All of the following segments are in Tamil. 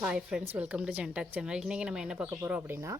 ஹாய் ஃப்ரெண்ட்ஸ் வெல்கம் டு ஜென்டாக் சேனல் இன்றைக்கி நம்ம என்ன பார்க்க போகிறோம் அப்படின்னா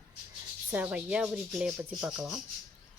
ச வையாபுரி பிள்ளையை பற்றி பார்க்கலாம்.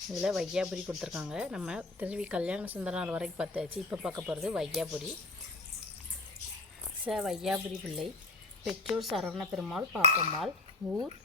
இதில் வையாபுரி கொடுத்துருக்காங்க. நம்ம திருவி கல்யாண சுந்தர நாள் வரைக்கும் பார்த்தாச்சு. இப்போ பார்க்க போகிறது வையாபுரி. ச வையாபுரி பிள்ளை பெற்றோர் சரவண பெருமாள் பாப்பம்மாள் ஊர்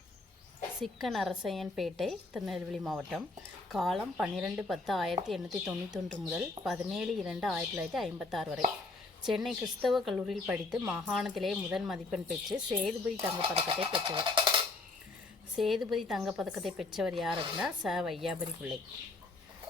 சிக்கன் அரசையன்பேட்டை திருநெல்வேலி மாவட்டம். காலம் பன்னிரெண்டு பத்து ஆயிரத்தி எண்ணூற்றி தொண்ணூத்தொன்று முதல் பதினேழு இரண்டு ஆயிரத்தி தொள்ளாயிரத்தி ஐம்பத்தாறு வரை. சென்னை கிறிஸ்தவ கல்லூரியில் படித்து மாகாணத்திலே முதல் மதிப்பெண் பெற்று சேதுபதி தங்கப்பதக்கத்தை பெற்றவர். சேதுபதி தங்கப்பதக்கத்தை பெற்றவர் யார் அப்படின்னா ச. வையாபுரி பிள்ளை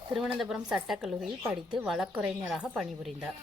திருவனந்தபுரம் சட்டக்கல்லூரியில் படித்து வழக்குறைஞராக பணிபுரிந்தார்.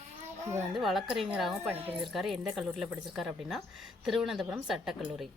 இவர் வந்து வழக்கறிஞராகவும் பணிபுரிஞ்சிருக்காரு எந்த கல்லூரியில் படிச்சிருக்காரு அப்படின்னா திருவனந்தபுரம் சட்டக்கல்லூரி.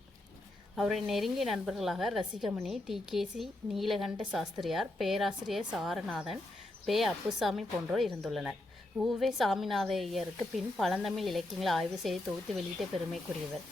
அவருடைய நெருங்கிய நண்பர்களாக ரசிகமணி டிகேசி நீலகண்ட சாஸ்திரியார் பேராசிரியர் சாரநாதன் பே. அப்புசாமி போன்றோர் இருந்துள்ளனர். ஊவே சாமிநாதையருக்கு பின் பழந்தமிழ் இலக்கியங்களை ஆய்வு செய்து தொகுத்து வெளியிட்ட பெருமைக்குரியவர்.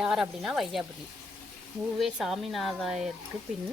யார் அப்படின்னா வையாபுரி. ஊவே சாமிநாதாயருக்கு பின்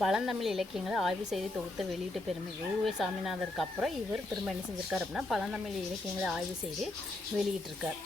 பழந்தமிழ் இலக்கியங்களை ஆய்வு செய்து தொகுத்த வெளியிட்ட பெருமை. ஊவே சாமிநாதருக்கு அப்புறம் இவர் திரும்ப என்ன செஞ்சிருக்கார் அப்படின்னா பழந்தமிழ் இலக்கியங்களை ஆய்வு செய்து வெளியிட்டிருக்கார்.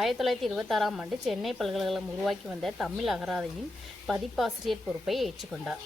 ஆயிரத்தி தொள்ளாயிரத்தி இருபத்தாறாம் ஆண்டு சென்னை பல்கலைக்கழகம் உருவாக்கி வந்த தமிழ் அகராதியின் பதிப்பாசிரியர் பொறுப்பை ஏற்றுக்கொண்டார்.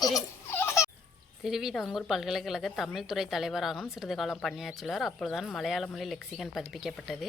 திரு திருவிதாங்கூர் பல்கலைக்கழக தமிழ்துறை தலைவராகவும் சிறிது காலம் பணியாற்றியுள்ளார். அப்பொழுதுதான் மலையாள மொழி லெக்சிகன் பதிப்பிக்கப்பட்டது.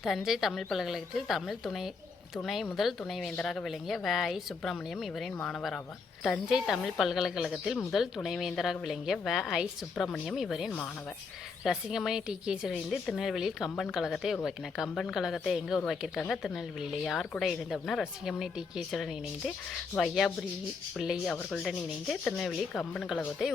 தஞ்சை தமிழ் பல்கலைக்கழகத்தில் தமிழ் துணை துணை முதல் துணைவேந்தராக விளங்கிய வ. ஐ. சுப்பிரமணியம் இவரின் மாணவர் ஆவார். தஞ்சை தமிழ் பல்கலைக்கழகத்தில் முதல் துணைவேந்தராக விளங்கிய வ. ஐ. சுப்பிரமணியம் இவரின் மாணவர். ரசிகமணி டி. கே. இணைந்து திருநெல்வேலியில் கம்பன் கழகத்தை உருவாக்கினார். கம்பன் கழகத்தை எங்கே உருவாக்கியிருக்காங்க? திருநெல்வேலியில். யார் கூட இணைந்து அப்படின்னா ரசிகமணி டி. கேசுடன் இணைந்து வையாபுரி பிள்ளை அவர்களுடன் இணைந்து திருநெல்வேலியில் கம்பன் கழகத்தை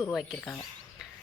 உருவாக்கியிருக்காங்க.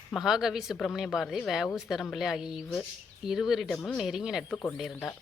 மகாகவி சுப்பிரமணிய பாரதி வேவு சிதம்பரம் ஆகிய இவ இருவரிடமும் நெருங்கிய நட்பு கொண்டிருந்தார்.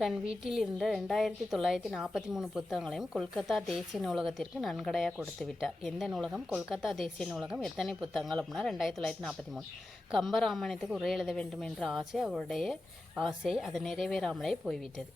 தன் வீட்டில் இருந்த ரெண்டாயிரத்தி தொள்ளாயிரத்தி நாற்பத்தி மூணு புத்தகங்களையும் கொல்கத்தா தேசிய நூலகத்திற்கு நன்கடையாக கொடுத்து விட்டார். எந்த நூலகம்? கொல்கத்தா தேசிய நூலகம். எத்தனை புத்தகங்கள் அப்படின்னா ரெண்டாயிரத்தி தொள்ளாயிரத்தி நாற்பத்தி மூணு. கம்பராமாயணத்துக்கு உரை எழுத வேண்டும் என்ற ஆசை அவருடைய ஆசை அது நிறைவேறாமலே போய்விட்டது.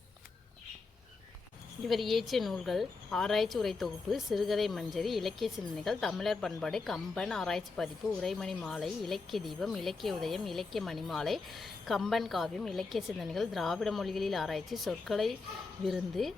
இவர் இயற்றிய நூல்கள் ஆராய்ச்சி உரை தொகுப்பு சிறுகதை மஞ்சரி இலக்கிய சிந்தனைகள் தமிழர் பண்பாடு கம்பன் ஆராய்ச்சி பதிப்பு உரைமணி மாலை இலக்கிய தீபம் இலக்கிய உதயம் இலக்கிய மணிமாலை கம்பன் காவியம் இலக்கிய சிந்தனைகள் திராவிட மொழிகளில் ஆராய்ச்சி சொற்களை விருந்து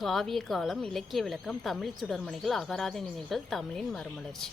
காவிய காலம் இலக்கிய விளக்கம் தமிழ் சுடர்மணிகள் அகராதி நினைவுகள் தமிழின் மறுமலர்ச்சி.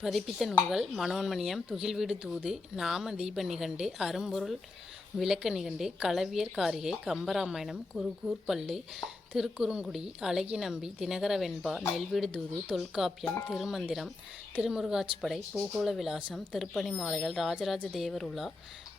பதிப்பித்த நூல்கள் மனோன்மணியம் துகில்வீடு தூது நாம தீப நிகண்டு அரும்பொருள் விளக்க நிகண்டு களவியர் காரிகை கம்பராமாயணம் குருகூர் பள்ளி திருக்குறுங்குடி அழகி நம்பி தினகர வெண்பா நெல்வீடு தூது தொல்காப்பியம் திருமந்திரம் திருமுருகாச்சிப்படை பூகோள விலாசம் திருப்பணி மாலைகள் ராஜராஜ தேவர் உலா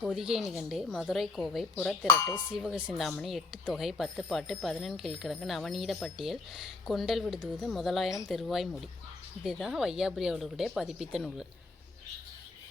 பொதிகை நிகண்டு மதுரை கோவை புறத்திரட்டு சீவக சிந்தாமணி எட்டு தொகை பத்து பாட்டு பதினெண் கீழ்கிழங்கு நவநீத பட்டியல் கொண்டல் விடுதூது முதலாயிரம் திருவாய் மொழி இதுதான் வையாபுரி அவர்களுடைய பதிப்பித்த நூல்.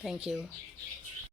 தேங்க்யூ